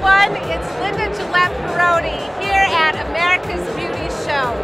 everyone. It's Linda Gillette Parodi here at America's Beauty Show.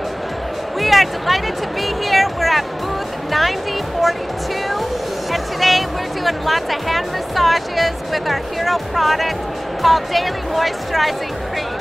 We are delighted to be here. We're at booth 9042 and today we're doing lots of hand massages with our hero product called Daily Moisturizing Cream.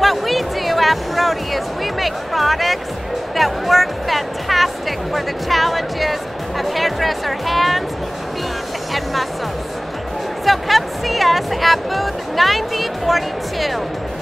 What we do at Parodi is we make products that work fantastic for the at booth 9042.